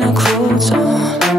no clothes on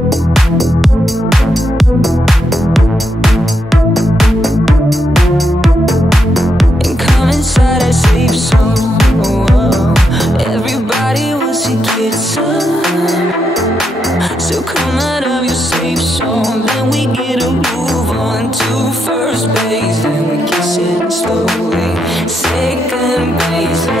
You your safe zone. Then we get a move on to first base. Then we kiss it slowly. Second base.